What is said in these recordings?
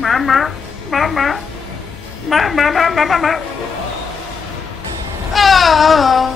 Mamma, mamma, mamma, mamma, mamma. Ah!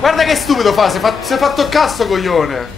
Guarda che stupido fa, si è fatto, si è fatto cazzo coglione.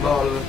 Lol.